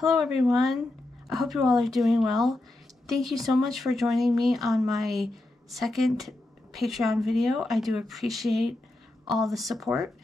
Hello everyone. I hope you all are doing well. Thank you so much for joining me on my second Patreon video. I do appreciate all the support.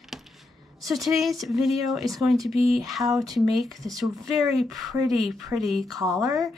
So today's video is going to be how to make this very pretty, pretty collar.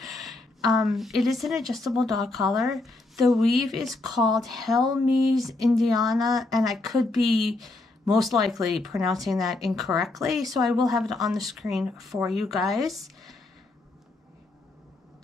Um, it is an adjustable dog collar. The weave is called Helmy's Indianer and I could be most likely pronouncing that incorrectly, so I will have it on the screen for you guys.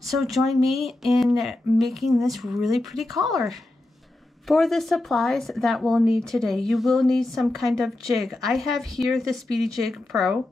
So join me in making this really pretty collar. For the supplies that we'll need today, you will need some kind of jig. I have here the Speedy Jig Pro.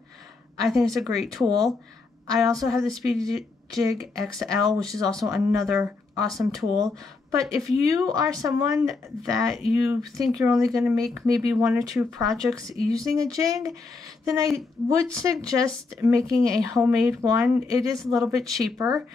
I think it's a great tool. I also have the Speedy Jig XL, which is also another awesome tool. But if you are someone that you think you're only going to make maybe one or two projects using a jig, then I would suggest making a homemade one. It is a little bit cheaper.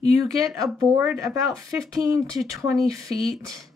You get a board about 15 to 20 feet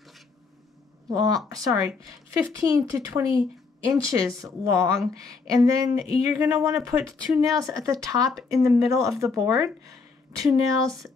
long, sorry, 15 to 20 inches long. And then you're going to want to put two nails at the top in the middle of the board, two nails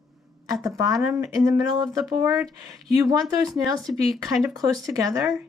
at the bottom in the middle of the board. You want those nails to be kind of close together.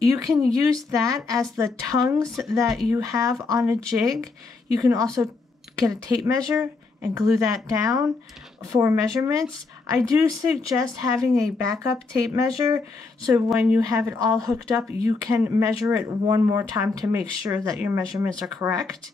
You can use that as the tongues that you have on a jig. You can also get a tape measure and glue that down for measurements. I do suggest having a backup tape measure so when you have it all hooked up you can measure it one more time to make sure that your measurements are correct.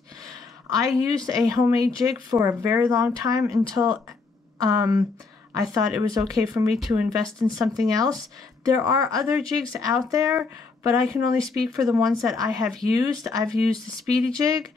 I used a homemade jig for a very long time until um, I thought it was okay for me to invest in something else. There are other jigs out there, but I can only speak for the ones that I have used. I've used the Speedy Jig,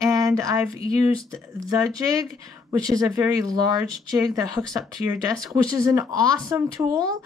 and I've used the jig, which is a very large jig that hooks up to your desk, which is an awesome tool,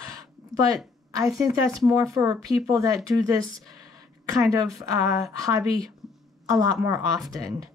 but I think that's more for people that do this kind of uh, hobby a lot more often.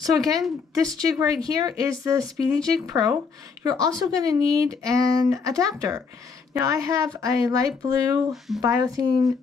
So again, this jig right here is the Speedy Jig Pro. You're also going to need an adapter. Now I have a light blue Biothane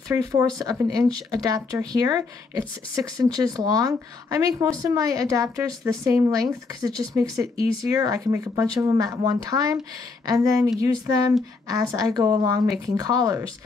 3 fourths of an inch adapter here. It's 6 inches long. I make most of my adapters the same length because it just makes it easier. I can make a bunch of them at one time and then use them as I go along making collars.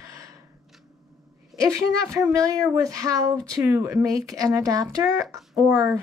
If you're not familiar with how to make an adapter or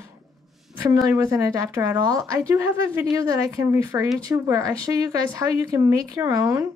familiar with an adapter at all, I do have a video that I can refer you to where I show you guys how you can make your own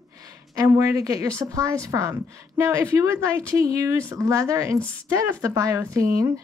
and where to get your supplies from. Now, if you would like to use leather instead of the biothane,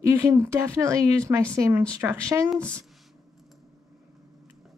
you can definitely use my same instructions.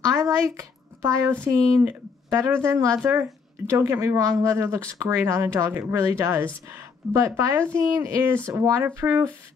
I like biothane better than leather. Don't get me wrong, leather looks great on a dog, it really does. But biothane is waterproof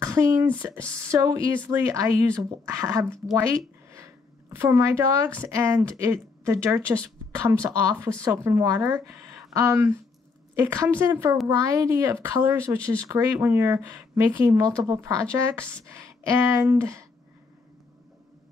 cleans so easily. I use have white for my dogs and it the dirt just comes off with soap and water. Um, it comes in a variety of colors, which is great when you're making multiple projects. And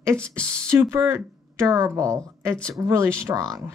it's super durable. It's really strong.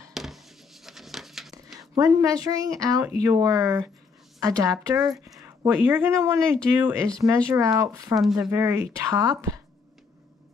When measuring out your adapter, what you're going to want to do is measure out from the very top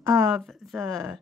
of the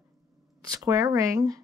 square ring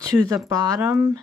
to the bottom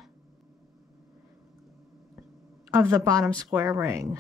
of the bottom square ring.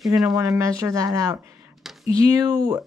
You're going to want to measure that out. You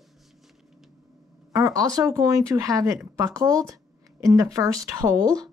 are also going to have it buckled in the first hole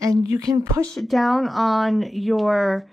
and you can push it down on your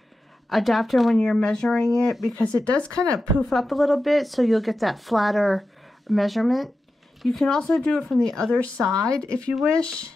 adapter when you're measuring it because it does kind of poof up a little bit so you'll get that flatter measurement. You can also do it from the other side if you wish,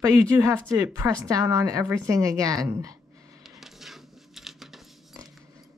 but you do have to press down on everything again.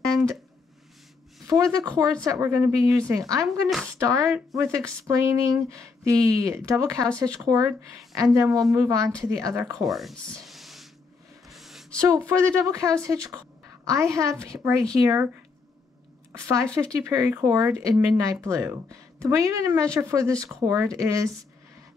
And for the cords that we're going to be using, I'm going to start with explaining the double cow hitch cord and then we'll move on to the other cords. So for the double cow hitch, I have right here 550 paracord in midnight blue. The way you're going to measure for this cord is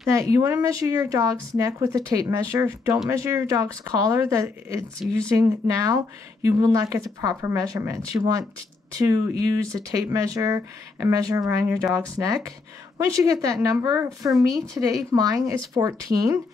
that you want to measure your dog's neck with a tape measure. Don't measure your dog's collar that it's using now. You will not get the proper measurements. You want to use a tape measure and measure around your dog's neck. Once you get that number, for me today, mine is 14.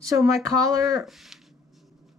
So my collar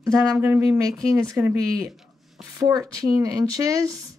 that I'm going to be making is going to be 14 inches.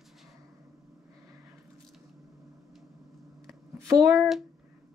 For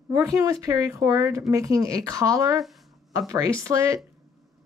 working with paracord, making a collar, a bracelet,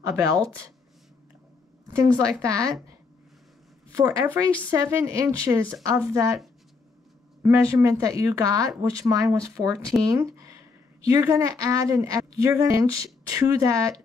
a belt, things like that, for every seven inches of that measurement that you got, which mine was 14, you're going to add an you're going to inch to that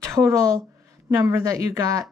total number that you got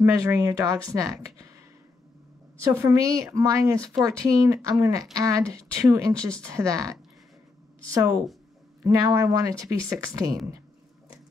measuring your dog's neck. So for me, mine is 14. I'm going to add two inches to that. So now I want it to be 16.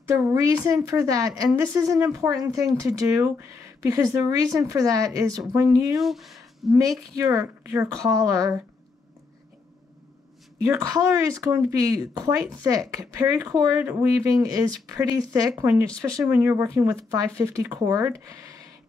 The reason for that, and this is an important thing to do because the reason for that is when you make your your collar your collar is going to be quite thick. Paracord weaving is pretty thick when you especially when you're working with 550 cord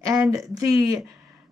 and the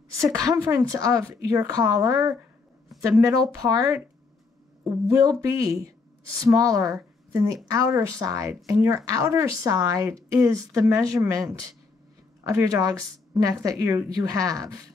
circumference of your collar, the middle part will be smaller than the outer side and your outer side is the measurement of your dog's neck that you you have.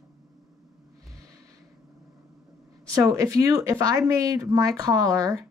So if you if I made my collar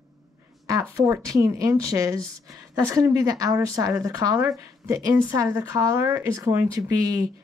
at 14 inches, that's going to be the outer side of the collar. The inside of the collar is going to be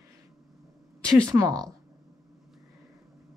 too small.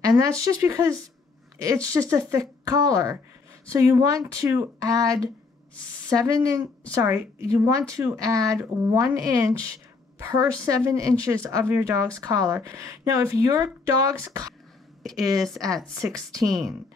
And that's just because it's just a thick collar. So you want to add seven in, sorry, you want to add one inch per seven inches of your dog's collar. Now, if your dog's is at 16,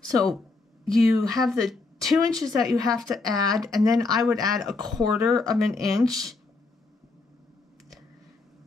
so you have the two inches that you have to add, and then I would add a quarter of an inch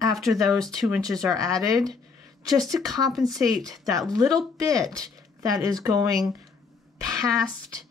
after those two inches are added, just to compensate that little bit that is going past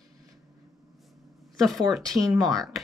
the 14 mark.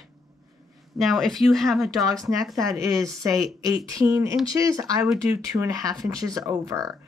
Now, if you have a dog's neck that is, say, 18 inches, I would do two and a half inches over.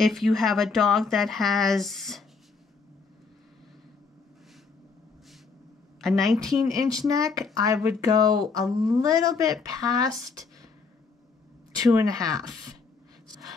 If you have a dog that has a 19 inch neck, I would go a little bit past two and a half.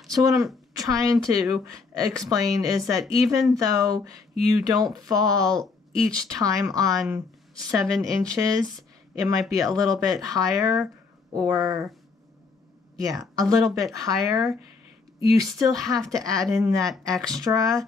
So what I'm trying to explain is that even though you don't fall each time on seven inches, it might be a little bit higher or yeah, a little bit higher. You still have to add in that extra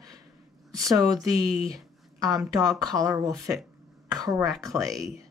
so the um, dog collar will fit correctly.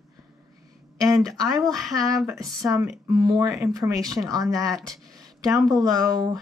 And I will have some more information on that down below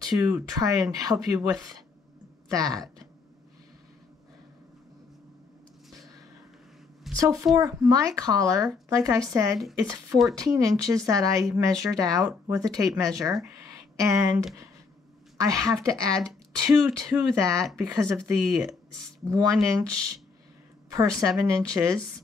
to try and help you with that. So for my collar, like I said, it's 14 inches that I measured out with a tape measure. And I have to add two to that because of the one inch per seven inches.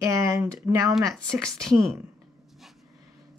And now I'm at 16.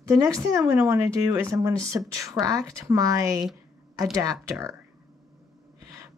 The next thing I'm going to want to do is I'm going to subtract my adapter.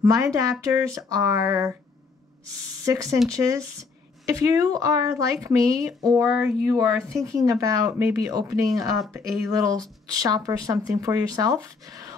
My adapters are six inches if you are like me or you are thinking about maybe opening up a little shop or something for yourself,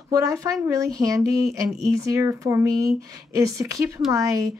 what I find really handy and easier for me is to keep my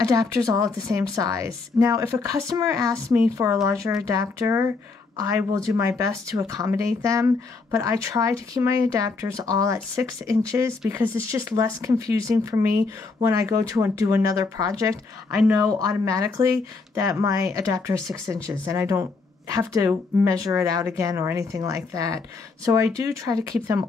adapters all at the same size. Now, if a customer asks me for a larger adapter, I will do my best to accommodate them, but I try to keep my adapters all at six inches because it's just less confusing for me when I go to do another project. I know automatically that my adapter is six inches and I don't have to measure it out again or anything like that. So I do try to keep them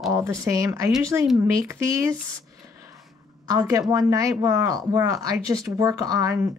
all the same. I usually make these. I'll get one night where, where I just work on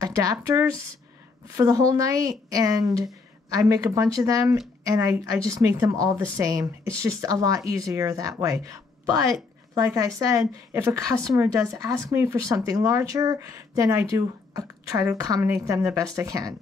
adapters for the whole night and I make a bunch of them and I, I just make them all the same. It's just a lot easier that way. But like I said, if a customer does ask me for something larger, then I do uh, try to accommodate them the best I can.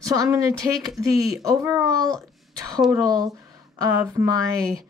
So I'm going to take the overall total of my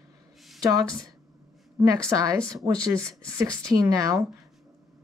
dog's neck size, which is 16 now,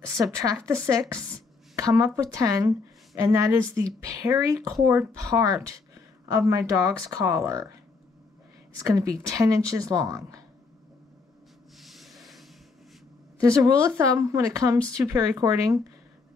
subtract the 6, come up with 10, and that is the paracord part of my dog's collar. It's going to be 10 inches long. There's a rule of thumb when it comes to paracording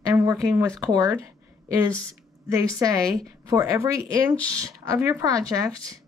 and working with cord is they say for every inch of your project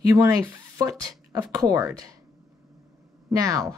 you want a foot of cord. Now,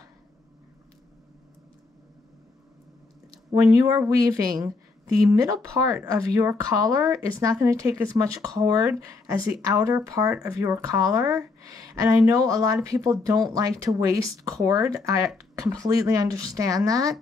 when you are weaving, the middle part of your collar is not going to take as much cord as the outer part of your collar. And I know a lot of people don't like to waste cord. I completely understand that.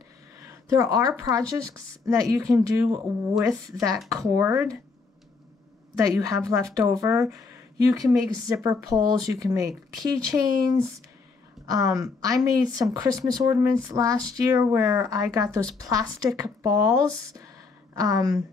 There are projects that you can do with that cord that you have left over. You can make zipper pulls, you can make keychains, um, I made some Christmas ornaments last year where I got those plastic balls um,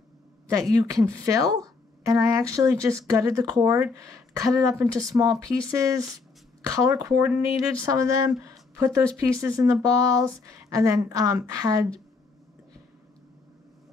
that you can fill. And I actually just gutted the cord, cut it up into small pieces, color coordinated some of them, put those pieces in the balls, and then um, had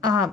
uh,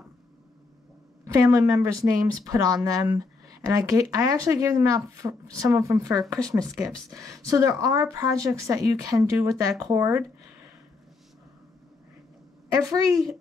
family members' names put on them and I gave I actually gave them out for some of them for Christmas gifts. So there are projects that you can do with that cord. Every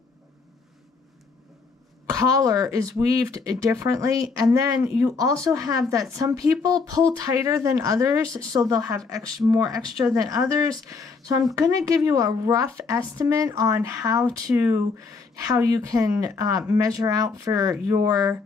collar is weaved differently. And then you also have that some people pull tighter than others so they'll have extra more extra than others. So i'm going to give you a rough estimate on how to how you can uh, measure out for your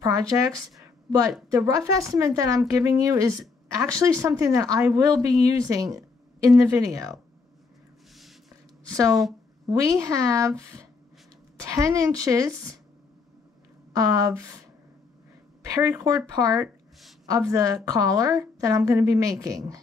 projects. But the rough estimate that I'm giving you is actually something that I will be using in the video. So we have 10 inches of paracord part of the collar that I'm going to be making.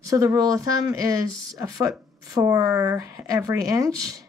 So the rule of thumb is a foot for every inch.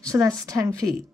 So that's 10 feet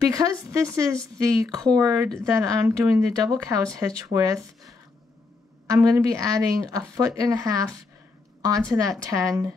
because this is the cord that I'm doing the double cow's hitch with, I'm going to be adding a foot and a half onto that 10.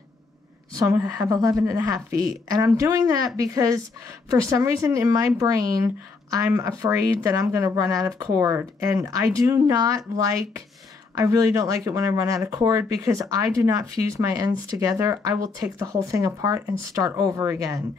So I'm going to have 11 and a half feet. And I'm doing that because for some reason in my brain, I'm afraid that I'm going to run out of cord. And I do not like, I really don't like it when I run out of cord because I do not fuse my ends together. I will take the whole thing apart and start over again.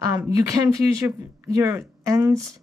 Um, you can fuse your, your ends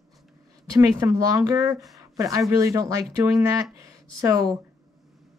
to make them longer, but I really don't like doing that. So,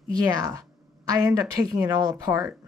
yeah, I end up taking it all apart.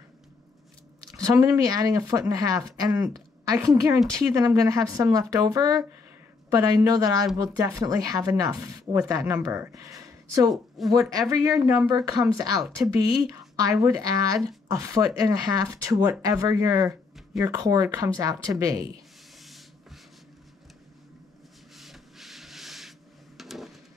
So I'm going to be adding a foot and a half, and I can guarantee that I'm going to have some left over, but I know that I will definitely have enough with that number. So whatever your number comes out to be, I would add a foot and a half to whatever your your cord comes out to be.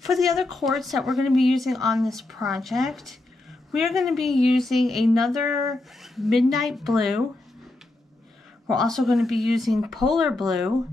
For the other cords that we're going to be using on this project, we are going to be using another Midnight Blue. We're also going to be using Polar Blue,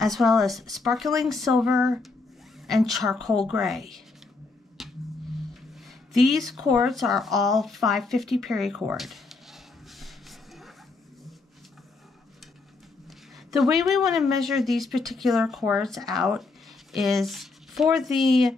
as well as Sparkling Silver and Charcoal Gray. These cords are all 550 paracord. The way we want to measure these particular cords out is for the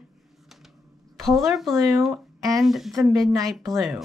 polar blue and the midnight blue.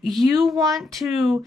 You want to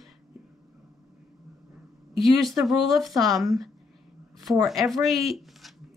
use the rule of thumb for every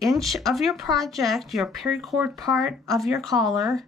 inch of your project, your paracord part of your collar,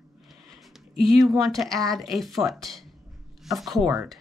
you want to add a foot of cord.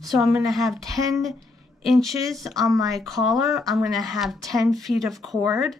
So I'm going to have 10 inches on my collar, I'm going to have 10 feet of cord,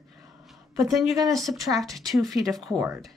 but then you're going to subtract 2 feet of cord.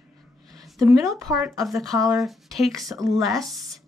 The middle part of the collar takes less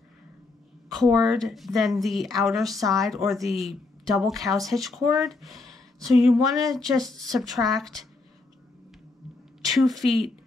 cord than the outer side or the double cow's hitch cord. So you want to just subtract two feet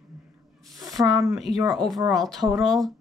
from your overall total.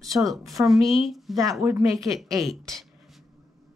So for me, that would make it eight.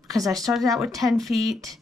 Because I started out with 10 feet,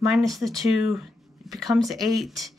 minus the two, it becomes eight.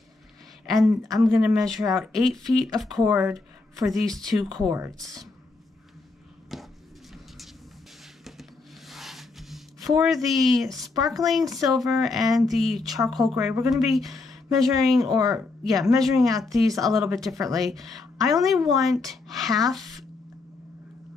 And I'm going to measure out eight feet of cord for these two cords. For the sparkling silver and the charcoal gray, we're going to be measuring or yeah, measuring out these a little bit differently. I only want half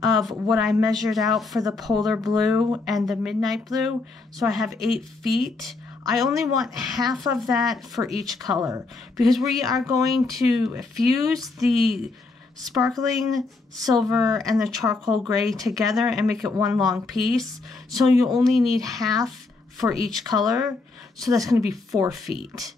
of what I measured out for the polar blue and the midnight blue. So I have eight feet. I only want half of that for each color because we are going to fuse the sparkling silver and the charcoal gray together and make it one long piece. So you only need half for each color. So that's going to be four feet.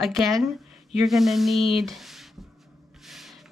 Again, you're going to need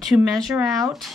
to measure out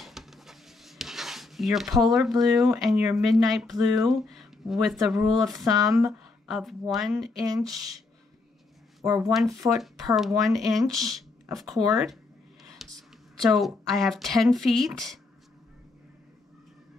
your polar blue and your midnight blue with the rule of thumb of one inch or one foot per one inch of cord. So I have 10 feet.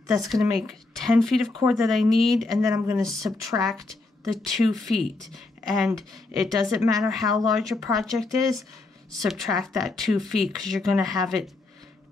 That's going to make 10 feet of cord that I need. And then I'm going to subtract the two feet. And it doesn't matter how large your project is, subtract that two feet because you're going to have it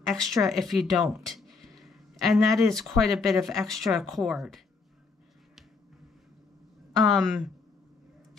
extra if you don't. And that is quite a bit of extra cord. Um,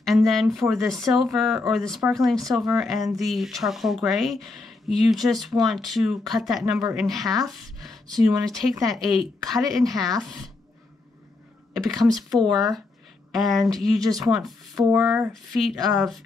and then for the silver or the sparkling silver and the charcoal gray, you just want to cut that number in half. So you want to take that 8, cut it in half. It becomes 4. And you just want 4 feet of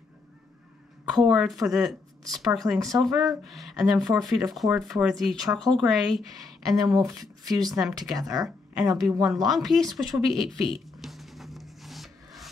cord for the sparkling silver. And then 4 feet of cord for the charcoal gray. And then we'll fuse them together. And it'll be one long piece, which will be 8 feet.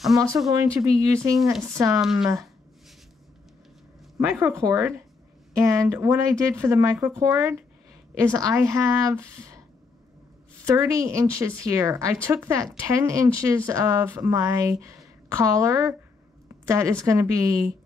I'm also going to be using some microcord and what I did for the microcord is I have 30 inches here. I took that 10 inches of my collar that is going to be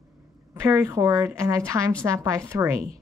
paracord and I times that by 3.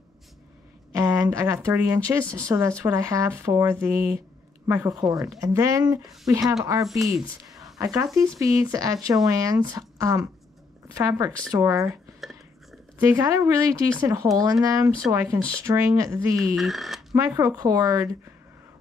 And I got 30 inches, so that's what I have for the microcord. And then we have our beads. I got these beads at JoAnn's um, fabric store they got a really decent hole in them so I can string the microcord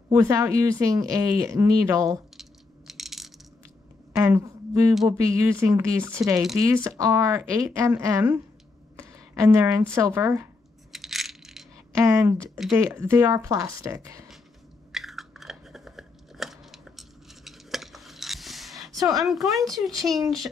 without using a needle. And we will be using these today. These are 8mm and they're in silver and they they are plastic. So I'm going to change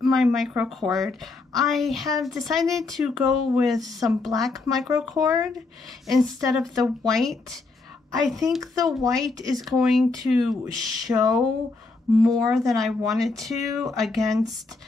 my micro microcord. I have decided to go with some black micro microcord instead of the white. I think the white is going to show more than I wanted to against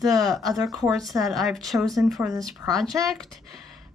the other cords that I've chosen for this project.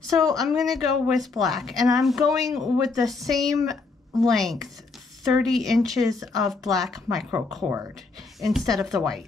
So I'm going to go with black and I'm going with the same length, 30 inches of black microcord instead of the white.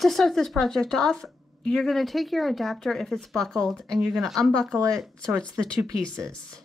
To start this project off, you're going to take your adapter if it's buckled and you're going to unbuckle it so it's the two pieces.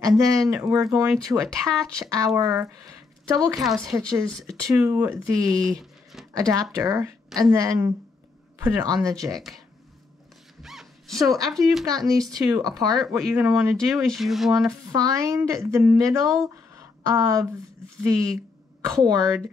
And then we're going to attach our double cow's hitches to the adapter and then put it on the jig. So after you've gotten these two apart, what you're going to want to do is you want to find the middle of the cord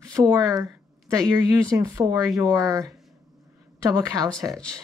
for that you're using for your double cow's hitch.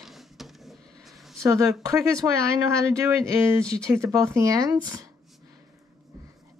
So the quickest way I know how to do it is you take the both the ends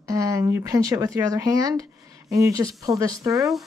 and you pinch it with your other hand and you just pull this through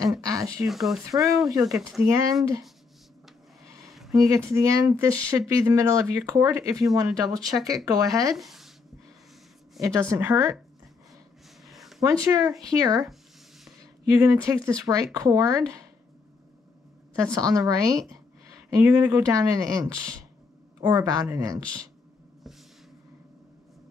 and as you go through you'll get to the end when you get to the end this should be the middle of your cord if you want to double check it go ahead. It doesn't hurt. Once you're here you're going to take this right cord that's on the right and you're going to go down an inch or about an inch.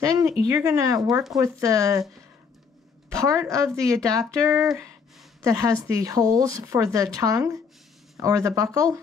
Then you're going to work with the part of the adapter that has the holes for the tongue or the buckle.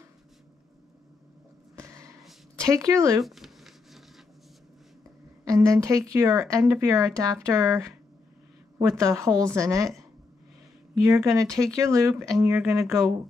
Take your loop and then take your end of your adapter with the holes in it. You're going to take your loop and you're going to go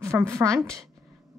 from front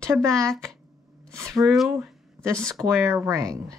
to back through the square ring.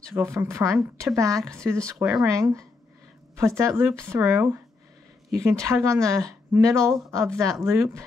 So go from front to back through the square ring, put that loop through. You can tug on the middle of that loop.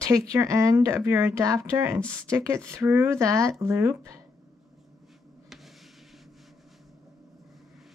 Take your end of your adapter and stick it through that loop.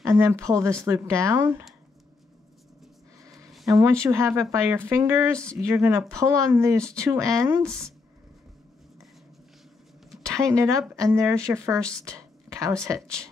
And then pull this loop down. And once you have it by your fingers, you're going to pull on these two ends, tighten it up, and there's your first cow's hitch.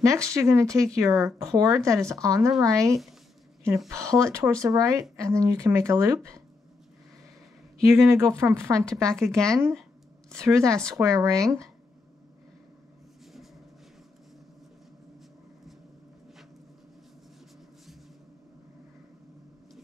Next, you're going to take your cord that is on the right, you're going to pull it towards the right, and then you can make a loop. You're going to go from front to back again through that square ring.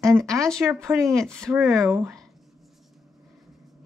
And as you're putting it through,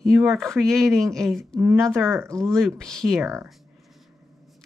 you are creating a, another loop here.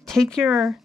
Take your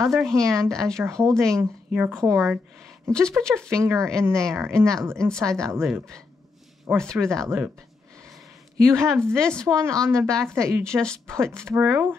other hand as you're holding your cord and just put your finger in there, in that inside that loop or through that loop. You have this one on the back that you just put through.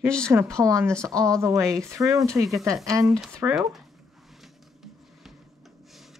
You're just going to pull on this all the way through until you get that end through.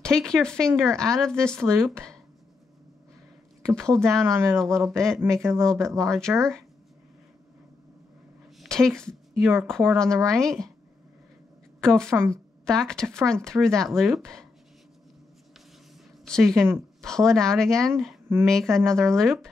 Take your finger out of this loop. You can pull down on it a little bit, make it a little bit larger. Take your cord on the right, go from back to front through that loop. So you can pull it out again, make another loop,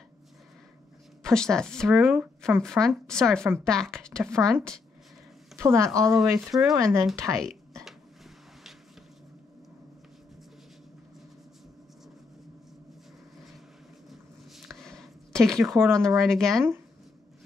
push that through from front, sorry, from back to front, pull that all the way through and then tight. Take your cord on the right again,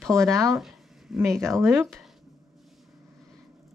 pull it out, make a loop.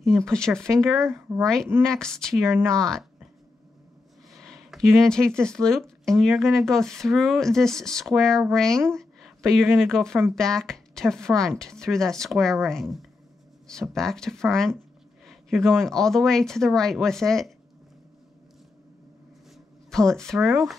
You can put your finger right next to your knot. You're going to take this loop and you're going to go through this square ring, but you're going to go from back to front through that square ring. So back to front. You're going all the way to the right with it. Pull it through.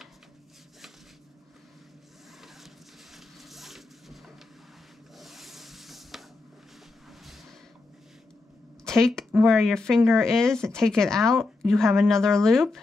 Take where your finger is, and take it out, you have another loop.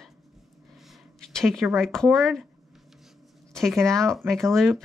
Take your right cord, take it out, make a loop,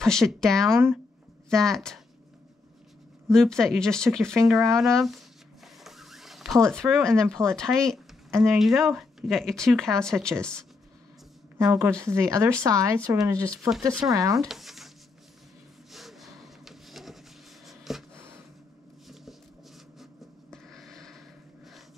push it down that loop that you just took your finger out of, pull it through and then pull it tight, and there you go. You got your two cow's hitches. Now we'll go to the other side, so we're going to just flip this around.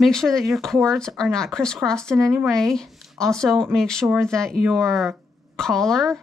Make sure that your cords are not crisscrossed in any way. Also, make sure that your collar,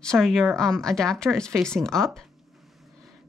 sorry, your um, adapter is facing up.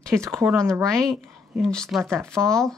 Take the cord on the right. You can just let that fall.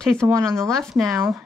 Take the one on the left now,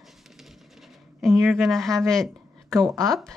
and you're going to have it go up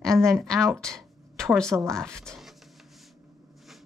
and then out towards the left.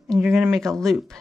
And you're going to make a loop.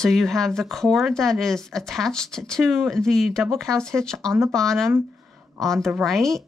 So you have the cord that is attached to the double cow's hitch on the bottom on the right.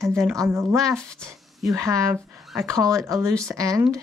And then on the left, you have, I call it a loose end,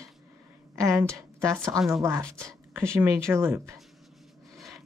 and that's on the left because you made your loop.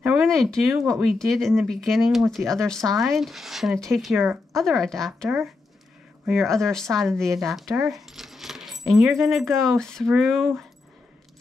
Now we're going to do what we did in the beginning with the other side. You're going to take your other adapter, or your other side of the adapter, and you're going to go through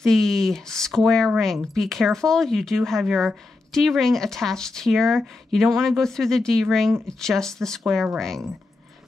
the square ring. Be careful, you do have your D-ring attached here. You don't want to go through the D-ring, just the square ring.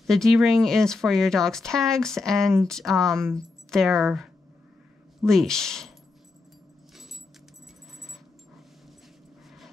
The D-ring is for your dog's tags and um, their leash.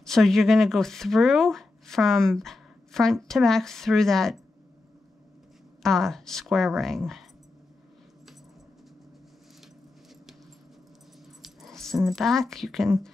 So you're going to go through from front to back through that uh, square ring. In the back. You can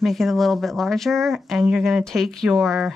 make it a little bit larger and you're going to take your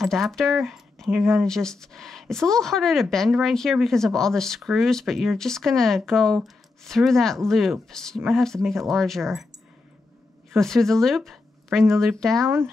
adapter and you're going to just, it's a little harder to bend right here because of all the screws, but you're just going to go through that loop. So you might have to make it larger. You go through the loop, bring the loop down,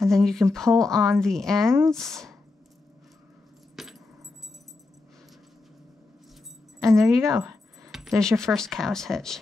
and then you can pull on the ends. And there you go. There's your first cow's hitch.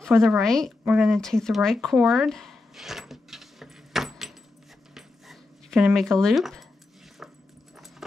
For the right, we're going to take the right cord. You're going to make a loop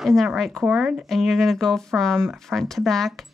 in that right cord and you're going to go from front to back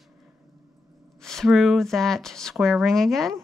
through that square ring again.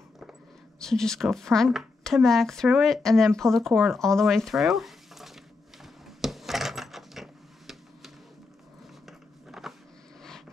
So just go front to back through it and then pull the cord all the way through.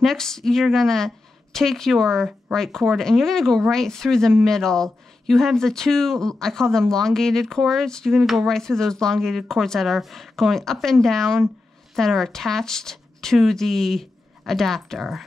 Next, you're going to take your right cord and you're going to go right through the middle. You have the two, I call them longated cords. You're going to go right through those longated cords that are going up and down that are attached to the adapter.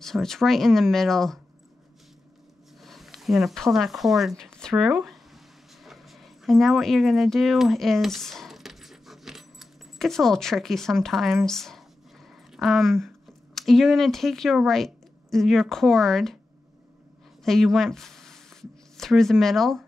So it's right in the middle. You're going to pull that cord through. And now what you're going to do is, it gets a little tricky sometimes. Um, you're going to take your right, your cord that you went through the middle.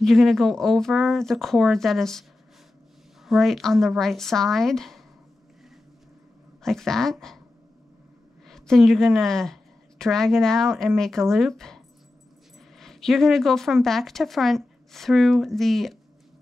You're going to go over the cord that is right on the right side, like that. Then you're going to drag it out and make a loop. You're going to go from back to front through the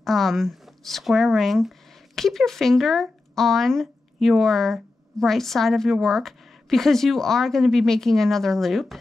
um, square ring. Keep your finger on your right side of your work because you are going to be making another loop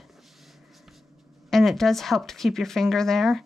and it does help to keep your finger there.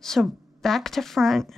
So back to front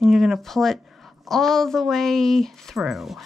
and you're going to pull it all the way through.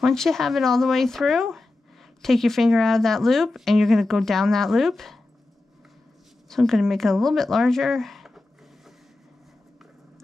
Once you have it all the way through, take your finger out of that loop and you're going to go down that loop. So I'm going to make it a little bit larger.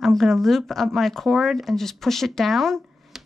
I'm going to loop up my cord and just push it down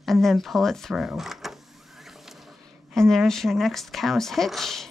and then pull it through. And there's your next cow's hitch.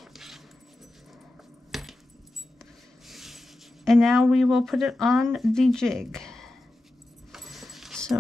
And now we will put it on the jig. So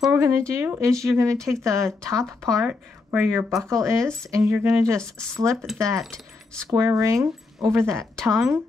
what we're going to do is you're going to take the top part where your buckle is and you're going to just slip that square ring over that tongue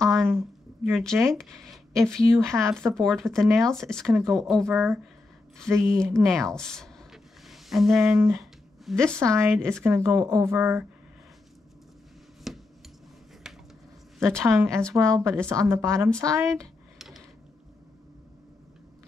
on your jig. If you have the board with the nails, it's going to go over the nails. And then this side is going to go over the tongue as well, but it's on the bottom side.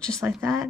Just like that.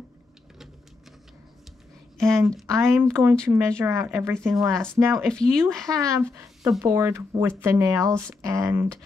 And I'm going to measure out everything last. Now, if you have the board with the nails and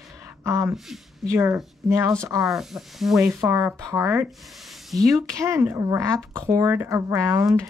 um, your nails are way far apart, you can wrap cord around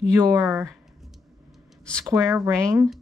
your square ring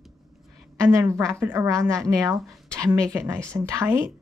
and then wrap it around that nail to make it nice and tight.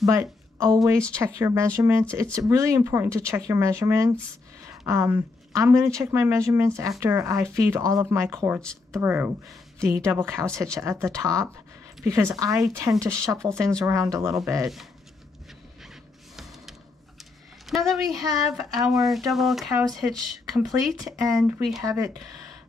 But always check your measurements. It's really important to check your measurements. Um, I'm going to check my measurements after I feed all of my cords through the double cow's hitch at the top because I tend to shuffle things around a little bit. Now that we have our double cow's hitch complete and we have it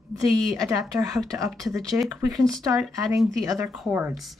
the adapter hooked up to the jig, we can start adding the other cords.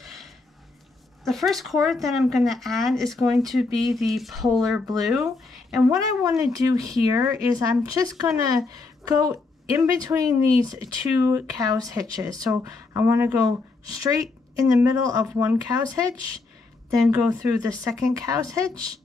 The first cord that I'm going to add is going to be the polar blue. And what I want to do here is I'm just going to go in between these two cow's hitches. So I want to go straight in the middle of one cow's hitch, then go through the second cow's hitch,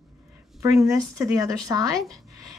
bring this to the other side.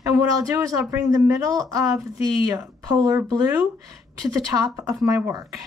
And what I'll do is I'll bring the middle of the polar blue to the top of my work.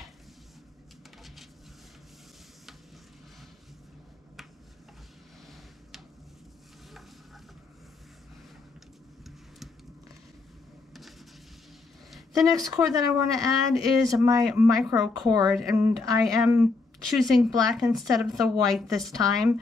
The next cord that I want to add is my micro cord and I am choosing black instead of the white this time.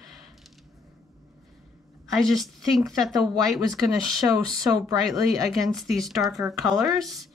I just think that the white was going to show so brightly against these darker colors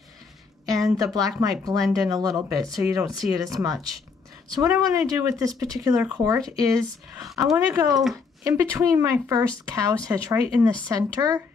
and the black might blend in a little bit so you don't see it as much. So what I want to do with this particular cord is I want to go in between my first cow's hitch, right in the center.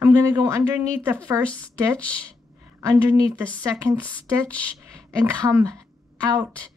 I'm going to go underneath the first stitch, underneath the second stitch, and come out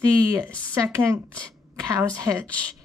the second cow's hitch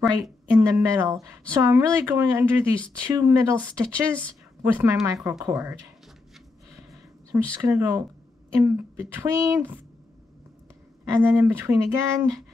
right in the middle. So I'm really going under these two middle stitches with my micro cord. So I'm just going to go in between and then in between again.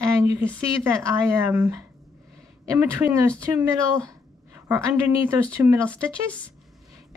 And you can see that I am in between those two middle or underneath those two middle stitches.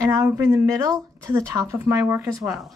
And I will bring the middle to the top of my work as well.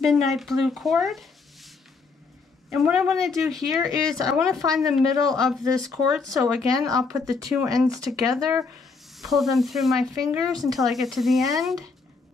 Midnight blue cord. And what I want to do here is I want to find the middle of this cord. So again, I'll put the two ends together, pull them through my fingers until I get to the end.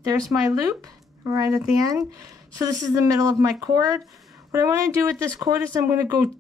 There's my loop right at the end. So this is the middle of my cord. What I want to do with this cord is I'm going to go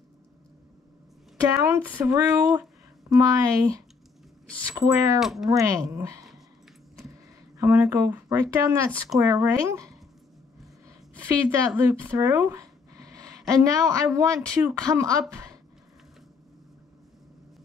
down through my square ring. I'm going to go right down that square ring, feed that loop through, and now I want to come up,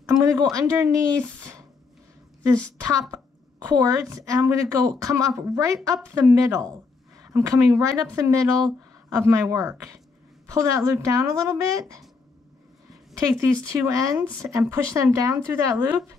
I'm going to go underneath this top cords and I'm going to go come up right up the middle. I'm coming right up the middle of my work. Pull that loop down a little bit. Take these two ends and push them down through that loop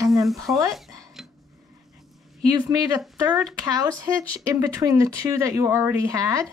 and then pull it. You've made a third cow's hitch in between the two that you already had.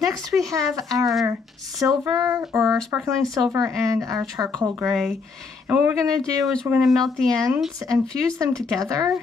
Next we have our silver or our sparkling silver and our charcoal gray. And what we're going to do is we're going to melt the ends and fuse them together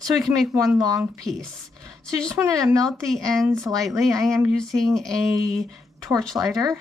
so we can make one long piece. So you just want to melt the ends lightly. I am using a torch lighter.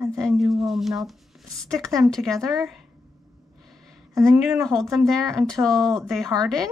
And then you will melt, stick them together and then you're going to hold them there until they harden.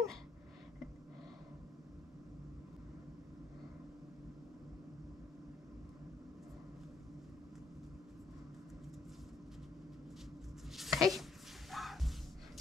Okay.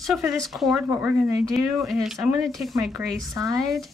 So for this cord, what we're going to do is I'm going to take my gray side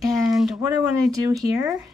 and what I want to do here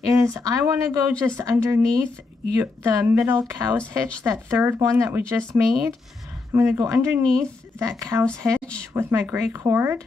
is I want to go just underneath you, the middle cow's hitch, that third one that we just made. I'm going to go underneath that cow's hitch with my gray cord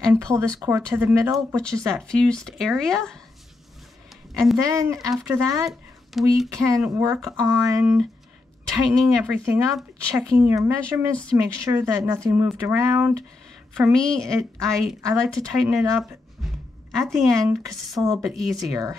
and pull this cord to the middle, which is that fused area. And then after that, we can work on tightening everything up, checking your measurements to make sure that nothing moved around. For me, it I, I like to tighten it up at the end because it's a little bit easier.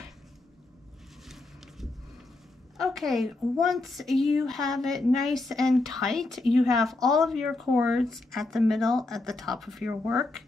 Okay, once you have it nice and tight, you have all of your cords at the middle, at the top of your work.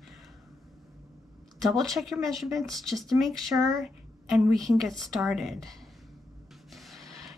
Double check your measurements just to make sure, and we can get started.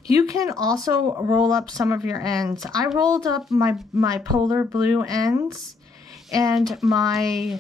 You can also roll up some of your ends. I rolled up my, my polar blue ends and my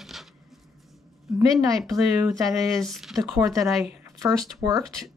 midnight blue, that is the cord that I first worked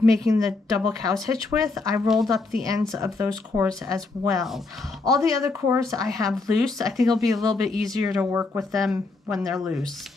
making the double cow's hitch with, I rolled up the ends of those cords as well. All the other cords I have loose. I think it'll be a little bit easier to work with them when they're loose.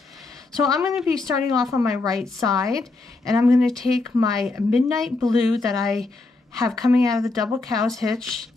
So I'm going to be starting off on my right side and I'm going to take my midnight blue that I have coming out of the double cow's hitch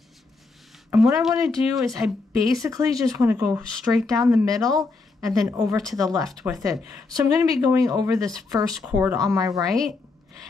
and what I want to do is I basically just want to go straight down the middle and then over to the left with it. So I'm going to be going over this first cord on my right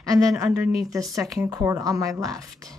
and then underneath the second cord on my left.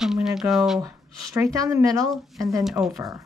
I'm going to go straight down the middle and then over.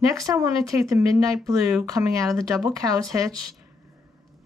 Next I want to take the midnight blue coming out of the double cow's hitch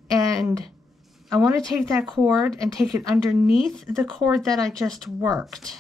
and I want to take that cord and take it underneath the cord that I just worked.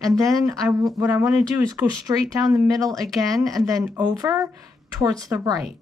And then I, what I want to do is go straight down the middle again and then over towards the right.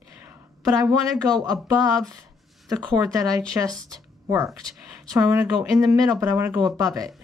But I want to go above the cord that I just worked. So I want to go in the middle, but I want to go above it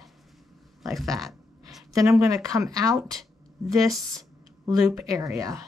like that. Then I'm going to come out this loop area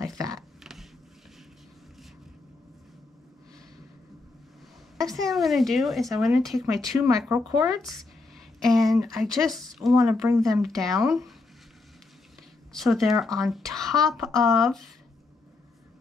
like that. Next thing I'm going to do is I'm going to take my two micro cords and I just want to bring them down so they're on top of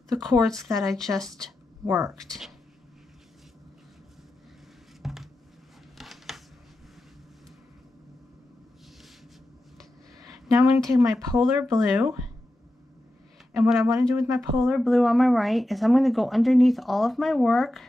the cords that I just worked. Now I'm going to take my polar blue and what I want to do with my polar blue on my right is I'm going to go underneath all of my work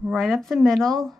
right up the middle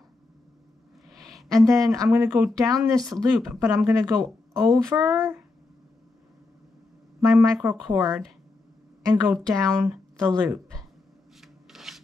and then I'm going to go down this loop but I'm going to go over my micro cord and go down the loop.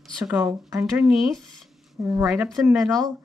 So go underneath, right up the middle,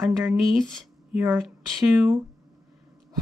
underneath your two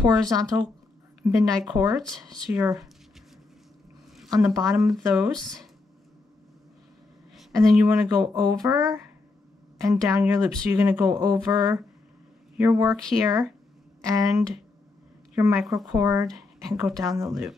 horizontal midnight cords. So you're on the bottom of those. And then you want to go over and down your loop. So you're going to go over your work here and your micro cord and go down the loop.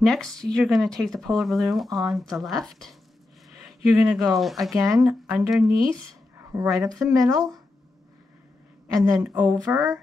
Next, you're going to take the polar blue on the left. You're going to go again underneath, right up the middle, and then over,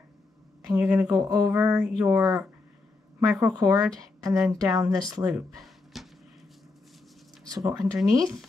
and you're going to go over your micro cord and then down this loop. So go underneath,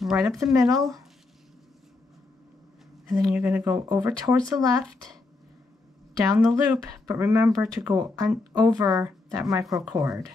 right up the middle, and then you're going to go over towards the left, down the loop, but remember to go over that micro cord.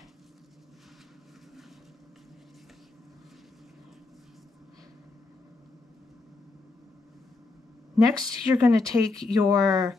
Next, you're going to take your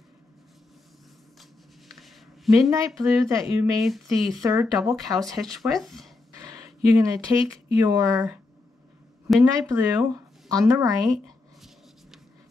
midnight blue that you made the third double cow's hitch with. You're going to take your midnight blue on the right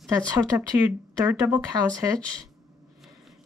that's hooked up to your third double cow's hitch.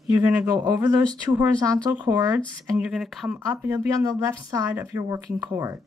You're going to go over those two horizontal cords and you're going to come up and you'll be on the left side of your working cord.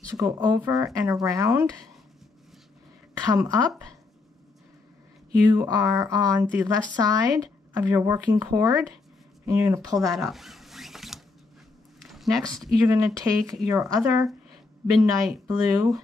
So go over and around, come up. You are on the left side of your working cord and you're going to pull that up. Next, you're going to take your other midnight blue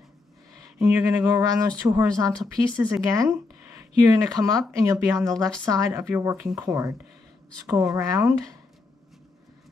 and you're going to go around those two horizontal pieces again. You're going to come up and you'll be on the left side of your working cord. So go around,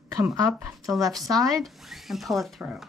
come up the left side and pull it through.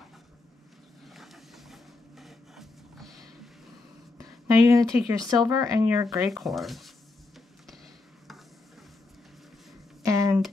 Now you're going to take your silver and your gray cord. And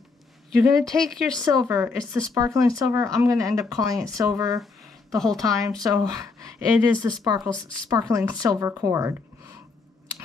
you're going to take your silver. It's the sparkling silver. I'm going to end up calling it silver the whole time. So it is the sparkle, sparkling silver cord.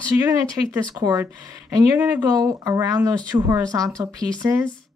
So you're going to take this cord and you're going to go around those two horizontal pieces.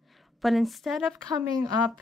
But instead of coming up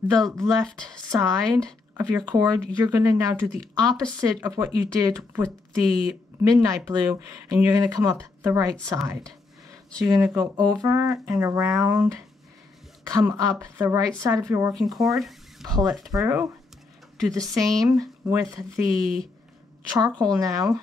the left side of your cord, you're going to now do the opposite of what you did with the midnight blue. And you're going to come up the right side. So you're going to go over and around, come up the right side of your working cord, pull it through. Do the same with the charcoal now.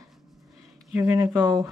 You're going to go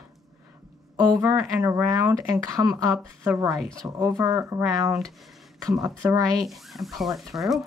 over and around and come up the right. So over, around, come up the right and pull it through.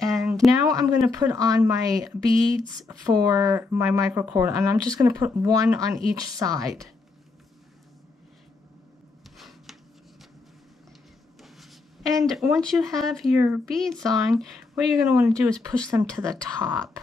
And now I'm going to put on my beads for my micro cord and I'm just going to put one on each side. And once you have your beads on, what you're going to want to do is push them to the top.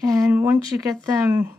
And once you get them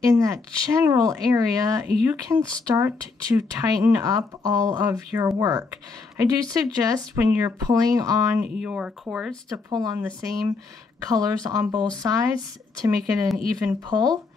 in that general area, you can start to tighten up all of your work. I do suggest when you're pulling on your cords to pull on the same colors on both sides to make it an even pull.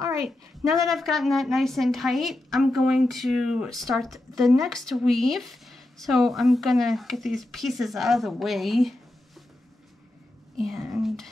All right, now that I've gotten that nice and tight, I'm going to start the next weave. So I'm gonna get these pieces out of the way. And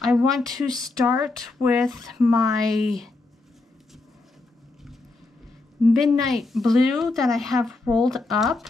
I want to start with my midnight blue that I have rolled up.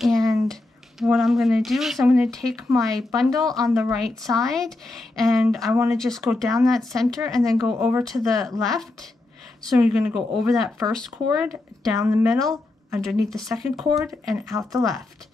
And what I'm going to do is I'm going to take my bundle on the right side and I want to just go down that center and then go over to the left. So you're going to go over that first cord, down the middle, underneath the second cord, and out the left.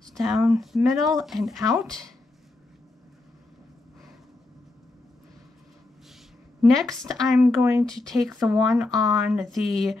So down the middle and out. Next, I'm going to take the one on the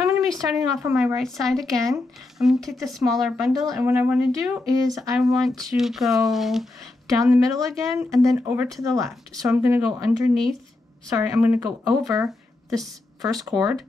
So I'm going to be starting off on my right side again. I'm going to take the smaller bundle and what I want to do is I want to go down the middle again and then over to the left. So I'm going to go underneath, sorry, I'm going to go over this first cord,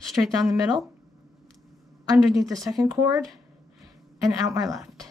straight down the middle, underneath the second cord, and out my left.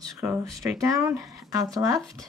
Just go straight down, out the left.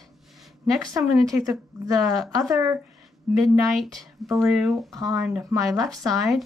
Next I'm going to take the, the other midnight blue on my left side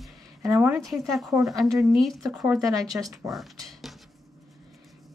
and I want to take that cord underneath the cord that I just worked.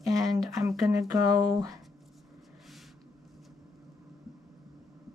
And I'm going to go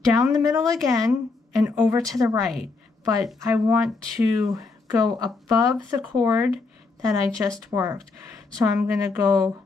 down the middle again and over to the right. But I want to go above the cord that I just worked. So I'm going to go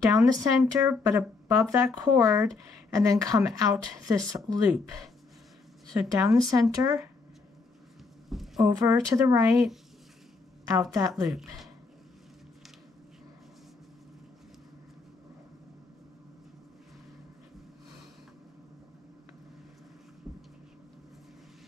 down the center, but above that cord, and then come out this loop. So down the center, over to the right, out that loop.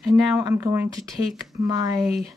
And now I'm going to take my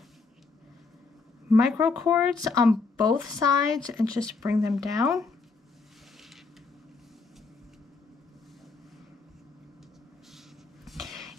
micro cords on both sides and just bring them down.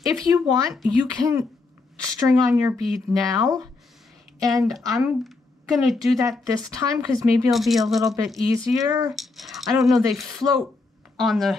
If you want, you can string on your bead now. And I'm going to do that this time because maybe it'll be a little bit easier. I don't know, they float on the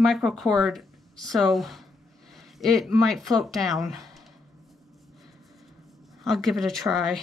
microcord, so it might float down. I'll give it a try.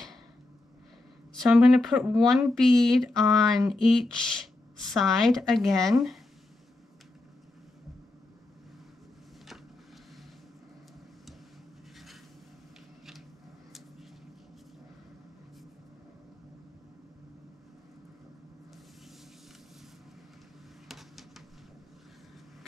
So I'm going to put one bead on each side again.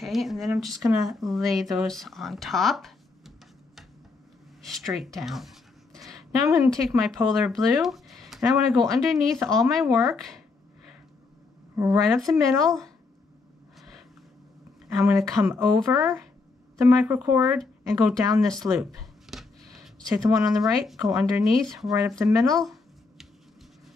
Okay, and then I'm just gonna lay those on top, straight down. Now I'm gonna take my polar blue and I wanna go underneath all my work, right up the middle. I'm gonna come over the microcord and go down this loop. take the one on the right, go underneath, right up the middle,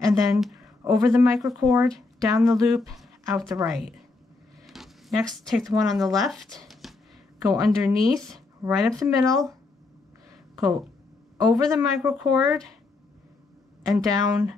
and then over the microcord, down the loop, out the right. Next, take the one on the left, go underneath, right up the middle, go over the micro microcord and down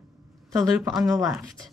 the loop on the left.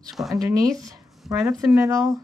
So go underneath, right up the middle,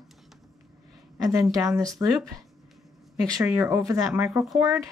and then down this loop. Make sure you're over that micro microcord.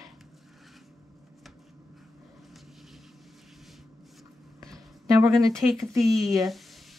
Now we're going to take the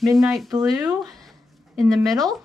midnight blue in the middle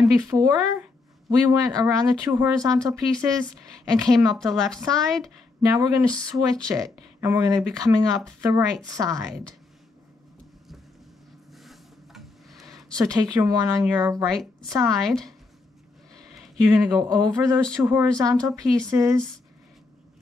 And before we went around the two horizontal pieces and came up the left side, now we're going to switch it and we're going to be coming up the right side. So take your one on your right side. You're going to go over those two horizontal pieces,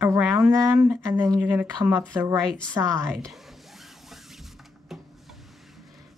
around them, and then you're going to come up the right side.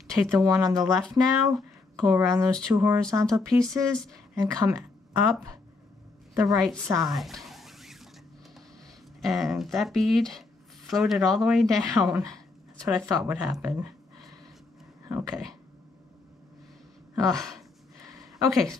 Take the one on the left now, go around those two horizontal pieces and come up the right side. And that bead floated all the way down. That's what I thought would happen. Okay. Ugh. Okay.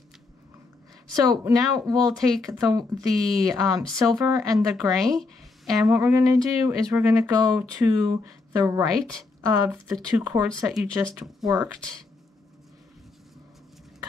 So now we'll take the, the um, silver and the gray. And what we're going to do is we're going to go to the right of the two cords that you just worked.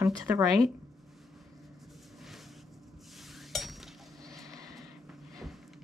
Come to the right.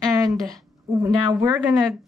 And now we're going to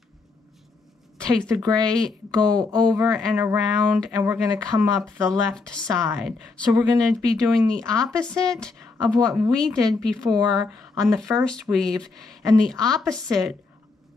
take the gray, go over and around, and we're going to come up the left side. So we're going to be doing the opposite of what we did before on the first weave, and the opposite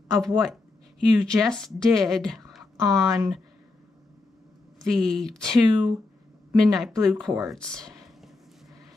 of what you just did on the two midnight blue cords.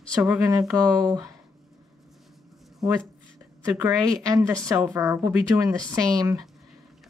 So we're going to go with the gray and the silver. We'll be doing the same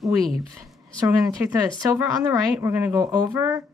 weave. So we're going to take the silver on the right, we're going to go over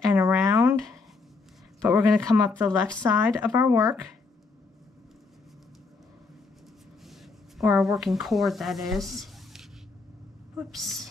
and around, but we're going to come up the left side of our work, or our working cord that is. Whoops.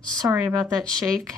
Sorry about that shake.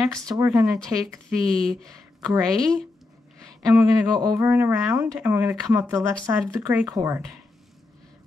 Next, we're going to take the gray and we're going to go over and around and we're going to come up the left side of the gray cord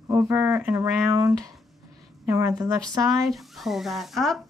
over and around. Now we're on the left side, pull that up.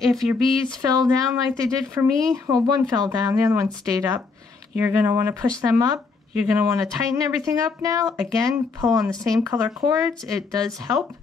If your beads fell down like they did for me, well one fell down, the other one stayed up. You're going to want to push them up. You're going to want to tighten everything up now. Again, pull on the same color cords. It does help.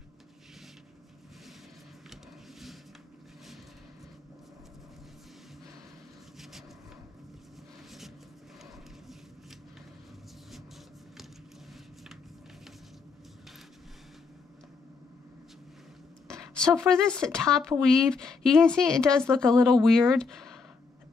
So for this top weave, you can see it does look a little weird.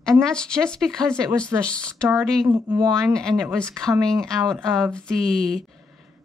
And that's just because it was the starting one and it was coming out of the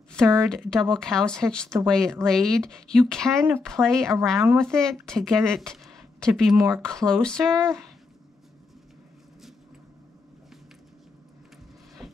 third double cow's hitch the way it laid. You can play around with it to get it to be more closer.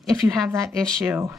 If you have that issue.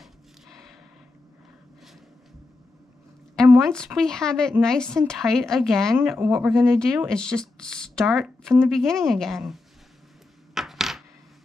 And once we have it nice and tight again, what we're going to do is just start from the beginning again.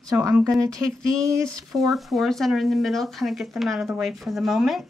So I'm going to take these four cords that are in the middle, kind of get them out of the way for the moment.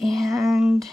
And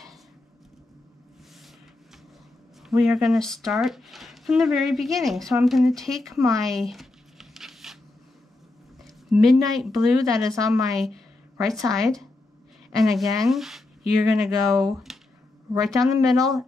we are going to start from the very beginning. So I'm going to take my midnight blue that is on my right side. And again, you're going to go right down the middle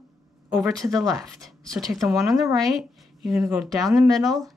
over to the left. So take the one on the right, you're going to go down the middle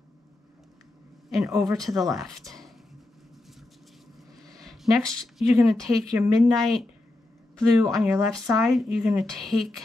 and over to the left. Next, you're going to take your midnight blue on your left side. You're going to take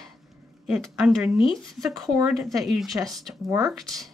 it underneath the cord that you just worked.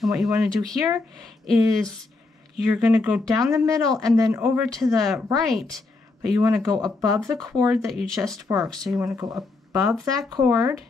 And what you want to do here is you're going to go down the middle and then over to the right but you want to go above the cord that you just worked. So you want to go above that cord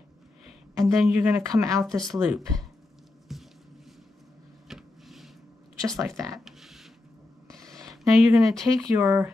and then you're going to come out this loop. Just like that. Now you're going to take your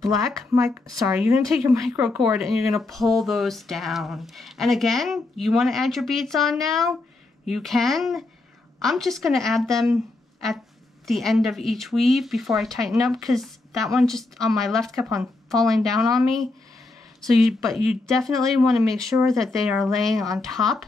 black mic sorry you're going to take your micro cord and you're going to pull those down and again you want to add your beads on now you can I'm just going to add them at the end of each weave before I tighten up because that one just on my left kept on falling down on me. So you, but you definitely want to make sure that they are laying on top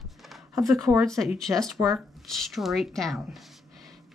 of the cords that you just worked straight down.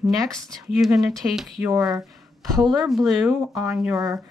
Next, you're going to take your polar blue on your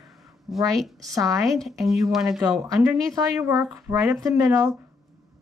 right side and you want to go underneath all your work, right up the middle,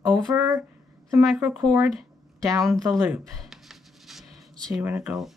over the micro cord, down the loop. So you want to go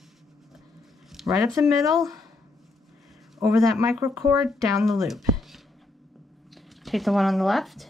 right up the middle, over that micro cord, down the loop. Take the one on the left,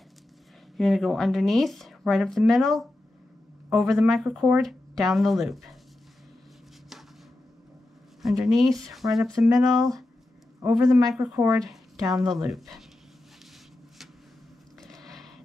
you're going to go underneath, right up the middle, over the micro cord, down the loop. Underneath, right up the middle, over the micro cord, down the loop.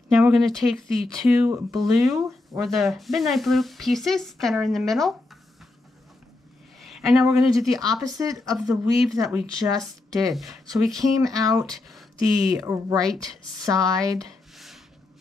Now we're going to take the two blue or the midnight blue pieces that are in the middle. And now we're going to do the opposite of the weave that we just did. So we came out the right side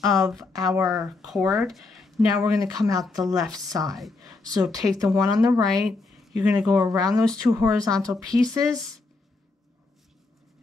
of our cord. Now we're going to come out the left side. So take the one on the right. You're going to go around those two horizontal pieces.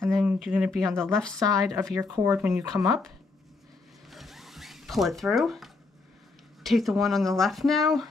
And then you're going to be on the left side of your cord when you come up pull it through. Take the one on the left now.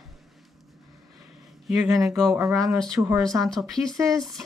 You're going to go around those two horizontal pieces.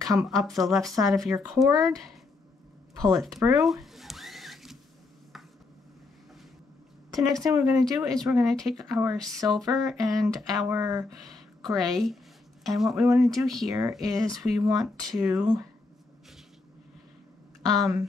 Come up the left side of your cord. Pull it through. The next thing we're going to do is we're going to take our silver and our gray and what we want to do here is we want to um,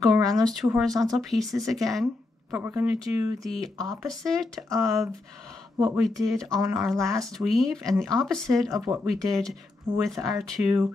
go around those two horizontal pieces again, but we're going to do the opposite of what we did on our last weave and the opposite of what we did with our two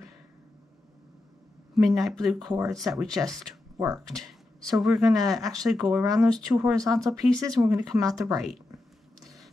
midnight blue cords that we just worked. So we're going to actually go around those two horizontal pieces and we're going to come out the right.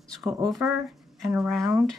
So go over and around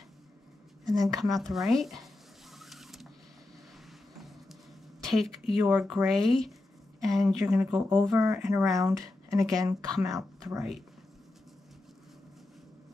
and then come out the right. Take your gray and you're going to go over and around and again come out the right.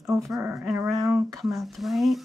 Over and around, come out the right.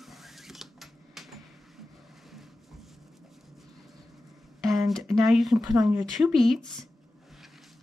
And now you can put on your two beads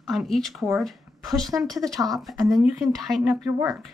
on each cord, push them to the top, and then you can tighten up your work.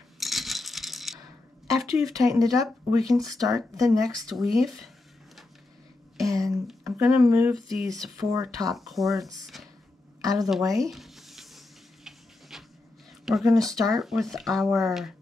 After you've tightened it up, we can start the next weave. And I'm going to move these four top cords out of the way. We're going to start with our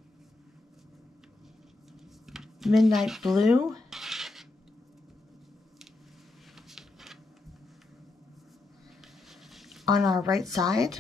Midnight Blue. on our right side.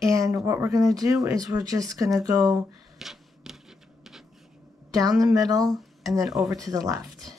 And what we're going to do is we're just going to go down the middle and then over to the left.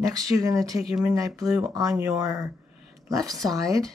Next, you're going to take your midnight blue on your left side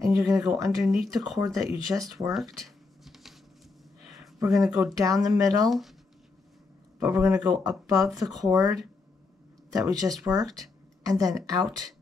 and you're going to go underneath the cord that you just worked. We're going to go down the middle, but we're going to go above the cord that we just worked and then out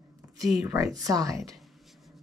the right side.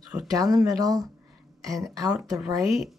So go down the middle and out the right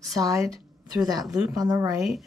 side through that loop on the right.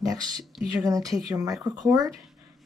Next, you're going to take your microcord.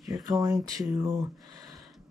You're going to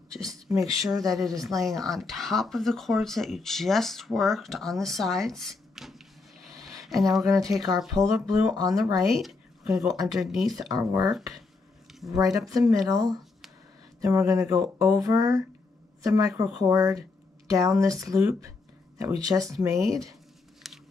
just make sure that it is laying on top of the cords that you just worked on the sides. And now we're going to take our polar blue on the right. We're going to go underneath our work, right up the middle. Then we're going to go over the microcord, down this loop that we just made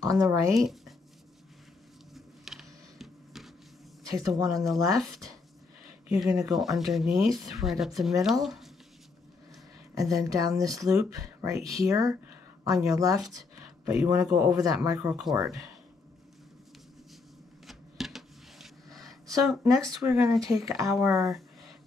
on the right. Take the one on the left. You're going to go underneath, right up the middle and then down this loop right here on your left, but you want to go over that micro cord. So next we're going to take our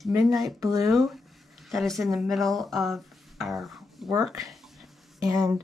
midnight blue that is in the middle of our work and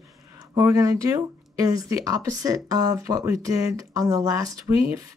what we're going to do is the opposite of what we did on the last weave.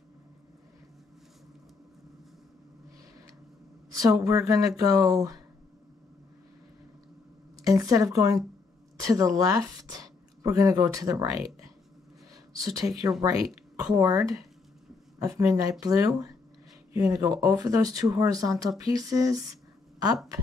So we're going to go instead of going to the left, we're going to go to the right. So take your right cord of Midnight Blue. You're going to go over those two horizontal pieces, up,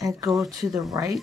and go to the right.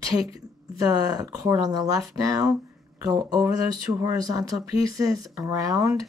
Take the cord on the left now, go over those two horizontal pieces, around,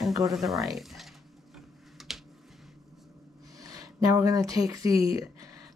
and go to the right. Now we're going to take the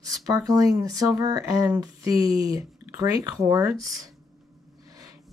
sparkling silver and the gray cords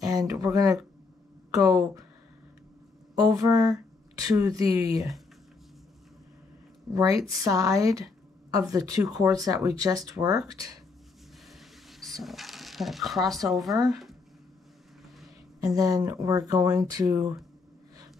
and we're going to go over to the right side of the two cords that we just worked. So I'm going to cross over and then we're going to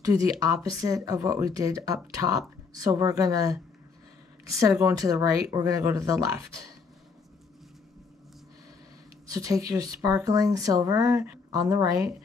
do the opposite of what we did up top. So we're going to instead of going to the right, we're going to go to the left. So take your sparkling silver on the right,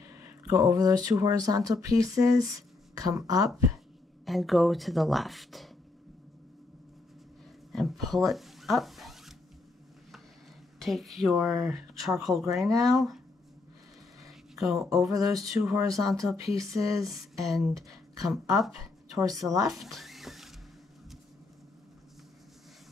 go over those two horizontal pieces, come up and go to the left. And pull it up. Take your charcoal gray now, go over those two horizontal pieces and come up towards the left.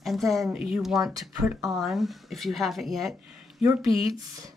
And then you want to put on, if you haven't yet, your beads,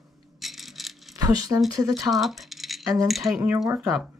push them to the top, and then tighten your work up.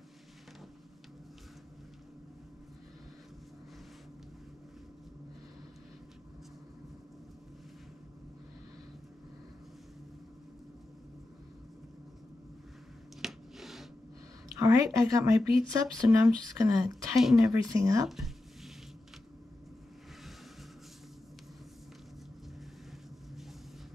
All right, I got my beads up, so now I'm just gonna tighten everything up.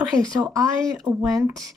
Okay, so I went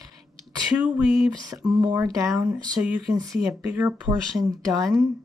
two weaves more down so you can see a bigger portion done.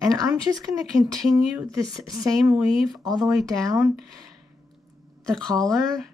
And I'm just going to continue this same weave all the way down the collar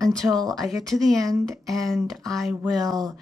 until I get to the end and I will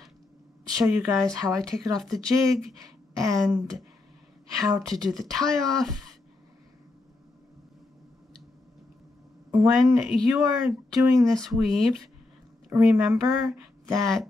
show you guys how I take it off the jig and how to do the tie off when you are doing this weave, remember that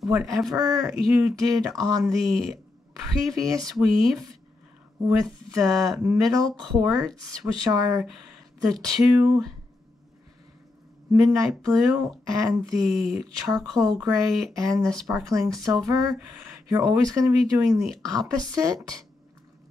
whatever you did on the previous weave with the middle cords, which are the two midnight blue and the charcoal gray and the sparkling silver, you're always going to be doing the opposite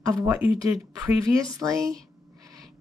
of what you did previously.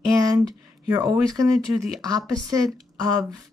And you're always going to do the opposite of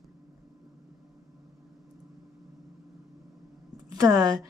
the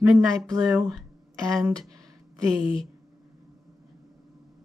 midnight blue and the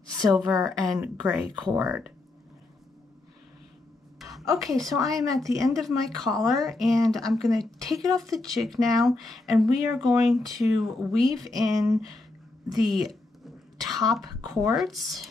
silver and gray cord. Okay, so I am at the end of my collar and I'm going to take it off the jig now and we are going to weave in the top cords.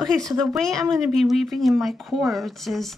Okay, so the way I'm going to be weaving in my cords is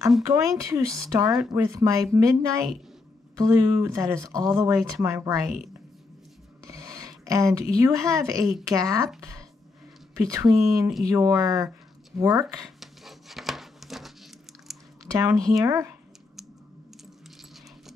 I'm going to start with my midnight blue that is all the way to my right. And you have a gap between your work down here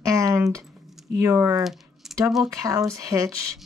and your double cow's hitch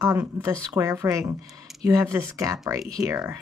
on the square ring. You have this gap right here.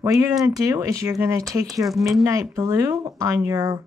What you're going to do is you're going to take your midnight blue on your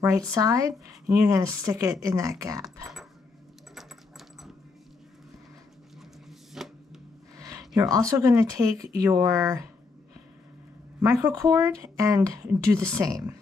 right side and you're going to stick it in that gap. You're also going to take your micro microcord and do the same.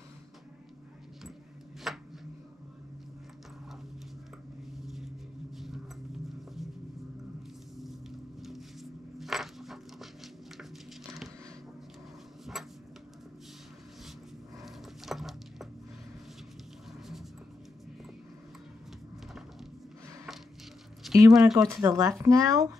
You want to go to the left now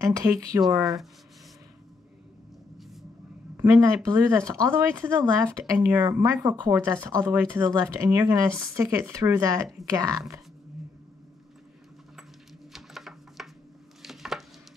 and take your midnight blue that's all the way to the left and your micro cord that's all the way to the left and you're going to stick it through that gap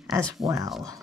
as well.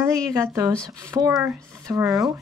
now that you got those four through,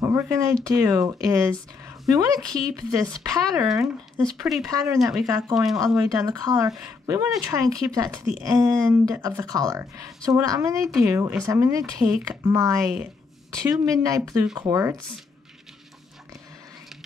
what we're going to do is we want to keep this pattern, this pretty pattern that we got going all the way down the collar, we want to try and keep that to the end of the collar. So what I'm going to do is I'm going to take my two midnight blue cords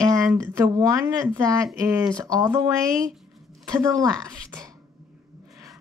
and the one that is all the way to the left,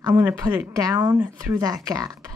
I'm going to put it down through that gap.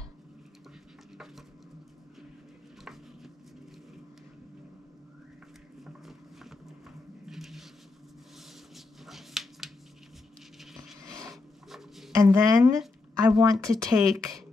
And then I want to take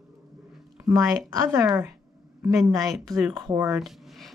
my other midnight blue cord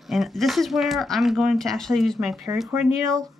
and this is where I'm going to actually use my paracord needle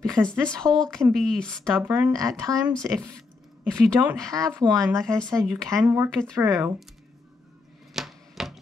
because this hole can be stubborn at times. If, if you don't have one, like I said, you can work it through.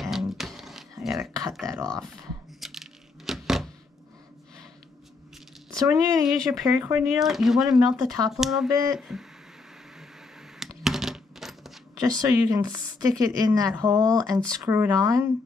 And I gotta cut that off. So when you're gonna use your paracord needle, you wanna melt the top a little bit just so you can stick it in that hole and screw it on.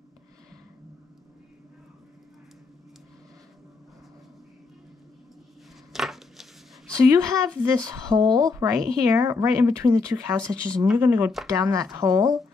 So you have this hole right here, right in between the two cow's hitches, and you're going to go down that hole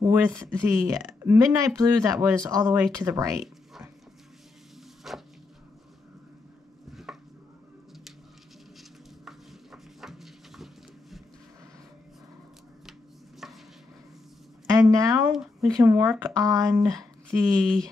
with the midnight blue that was all the way to the right. And now we can work on the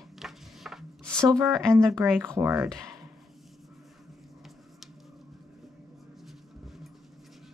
silver and the gray cord.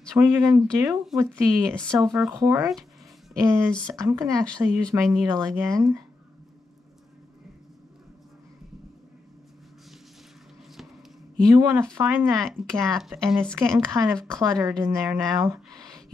So what you're going to do with the silver cord is I'm going to actually use my needle again. You want to find that gap and it's getting kind of cluttered in there now.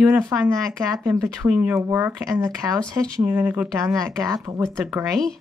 You want to find that gap in between your work and the cow's hitch and you're going to go down that gap with the gray.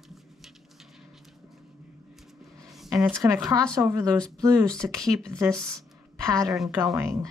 And it's going to cross over those blues to keep this pattern going.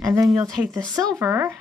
And then you'll take the silver.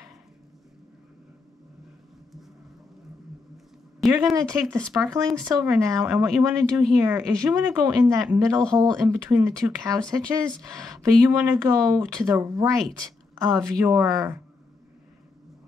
You're going to take the sparkling silver now, and what you want to do here is you want to go in that middle hole in between the two cow's hitches but you want to go to the right of your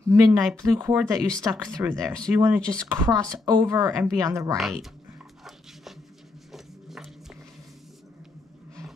midnight blue cord that you stuck through there. So you want to just cross over and be on the right.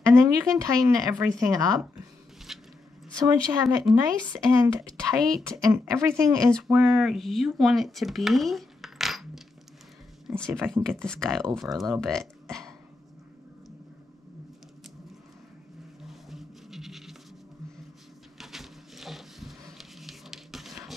And then you can tighten everything up. So once you have it nice and tight and everything is where you want it to be, let's see if I can get this guy over a little bit.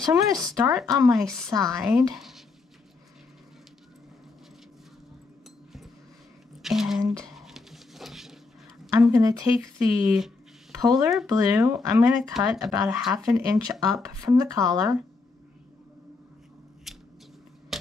So I'm going to start on my side. And I'm going to take the Polar blue, I'm going to cut about a half an inch up from the collar.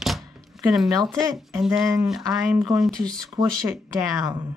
I'm going to melt it and then I'm going to squish it down.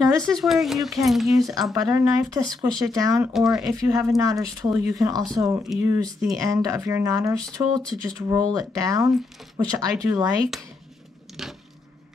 Now this is where you can use a butter knife to squish it down or if you have a knotter's tool you can also use the end of your knotter's tool to just roll it down which I do like.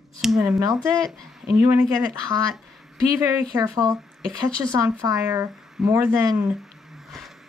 So I'm going to melt it and you want to get it hot. Be very careful. It catches on fire more than,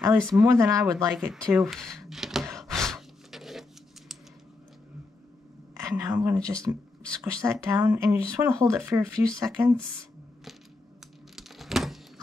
at least more than I would like it to. And now I'm going to just squish that down and you just want to hold it for a few seconds.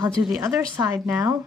I'll do the other side now.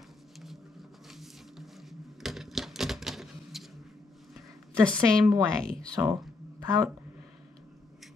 The same way. So about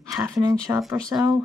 half an inch up or so.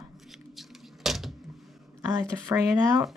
I like to fray it out.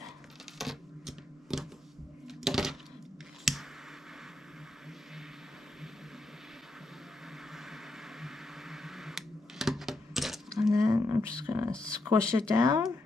And then I'm just going to squish it down.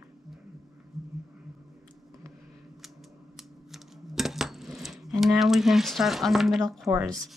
And now we can start on the middle cores.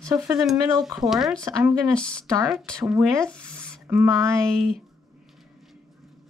So for the middle cores, I'm going to start with my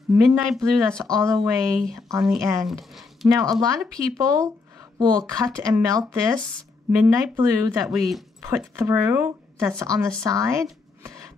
midnight blue that's all the way on the end. Now a lot of people will cut and melt this midnight blue that we put through that's on the side.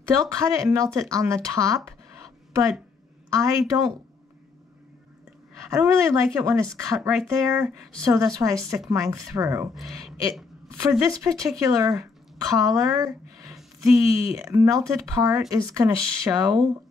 They'll cut it and melt it on the top, but I don't I don't really like it when it's cut right there, so that's why I stick mine through. It for this particular collar, the melted part is going to show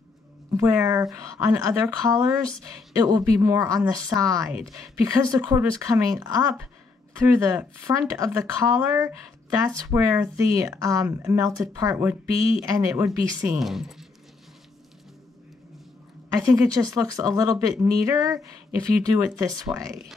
where on other collars it will be more on the side because the cord was coming up through the front of the collar that's where the um, melted part would be and it would be seen I think it just looks a little bit neater if you do it this way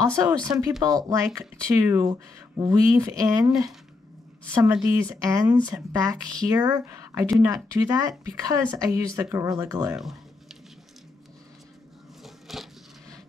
also some people like to weave in some of these ends back here. I do not do that because I use the Gorilla Glue.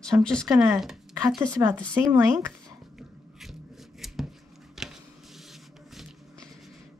So I'm just going to cut this about the same length.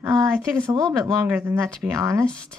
Uh, I think it's a little bit longer than that to be honest.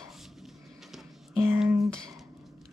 And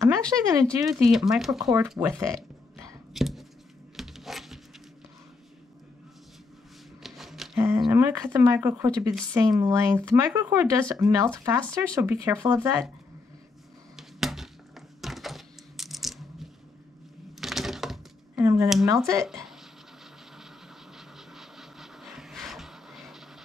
I'm actually going to do the microcord with it. And I'm going to cut the microcord to be the same length. The microcord does melt faster, so be careful of that. And I'm going to melt it.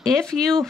If you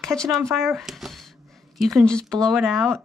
catch it on fire, you can just blow it out.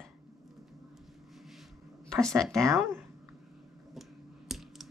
Press that down.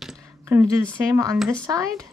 I'm going to do the same on this side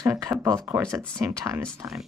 just going to cut both cords at the same time this time.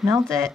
Melt it.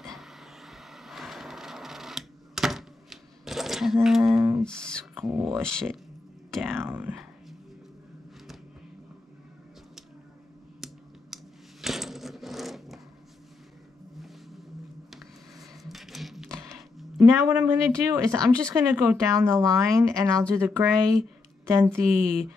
And then squish it down. Now what I'm going to do is I'm just going to go down the line and I'll do the gray, then the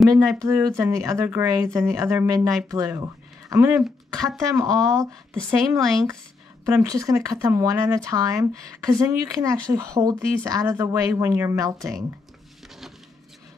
midnight blue, then the other gray, then the other midnight blue. I'm going to cut them all the same length, but I'm just going to cut them one at a time because then you can actually hold these out of the way when you're melting.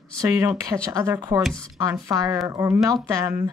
So you don't catch other cords on fire or melt them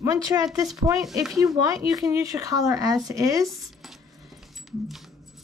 Once you're at this point, if you want, you can use your collar as is.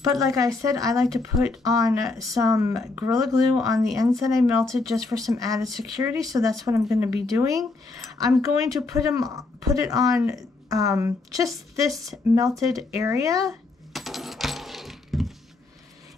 But like I said, I like to put on some Gorilla Glue on the ends that I melted just for some added security. So that's what I'm going to be doing. I'm going to put them, put it on um, just this melted area.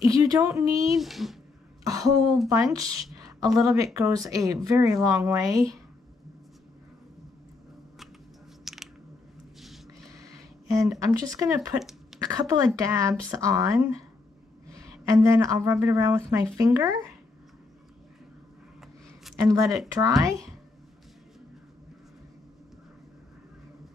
You don't need a whole bunch. A little bit goes a very long way. And I'm just going to put a couple of dabs on and then I'll rub it around with my finger and let it dry.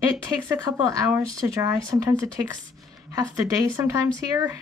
It takes a couple hours to dry. Sometimes it takes half the day sometimes here,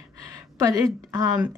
but it, um,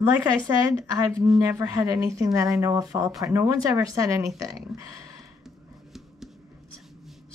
like I said, I've never had anything that I know of fall apart. No one's ever said anything.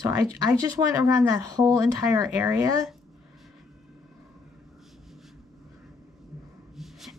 So I, I just went around that whole entire area.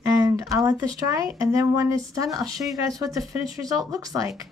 And I'll let this dry. And then when it's done, I'll show you guys what the finished result looks like.